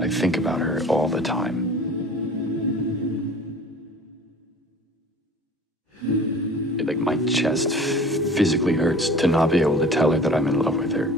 I think about her all the time. Like my chest physically hurts to not be able to tell her that I'm in love with her.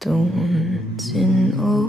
Don't you know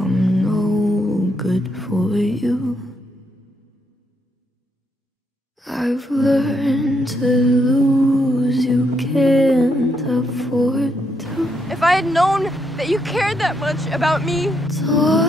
I'm no good for you? I've learned to lose, you can't afford to. If I had known that you cared that much about me, Tore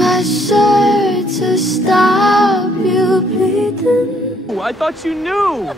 my shirt to stop you bleeding. I thought you knew.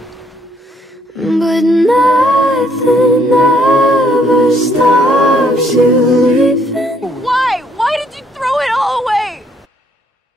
But nothing ever stops you leaving. why? Why did you throw it all away?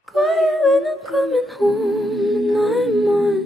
Quiet when I'm coming home and I'm on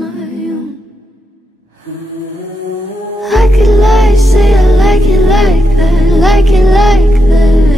my own. I could say I like it like that, like it like that.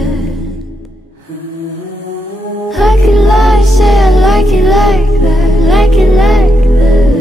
I could lie, say I like it like that, like it like that.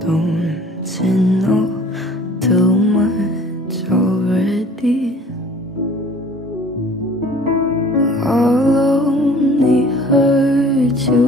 Don't you know too much already? I'll only hurt you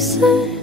me closer.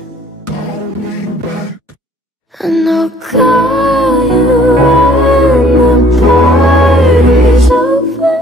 And I'll call you when the party's over.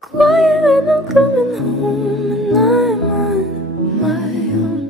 Quiet when I'm coming home and I'm on my own.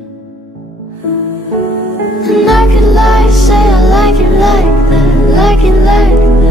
And I could lie, say I like it like that, like it like that.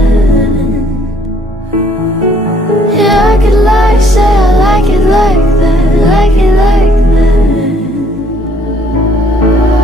Like it like that, like it like that.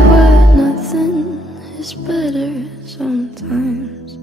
But nothing is better sometimes.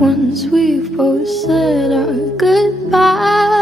Once we've both said our goodbyes,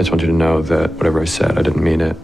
I just want you to know that whatever I said, I didn't mean it.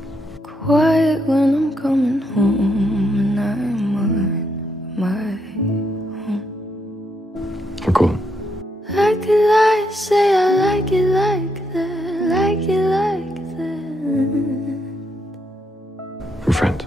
Quiet when I'm coming home and I'm on my own. We're cool. Like it, like say I like it like that, like it like that. We're friends.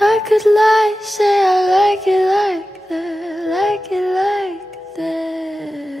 I could lie, say I like it like that, like it like that.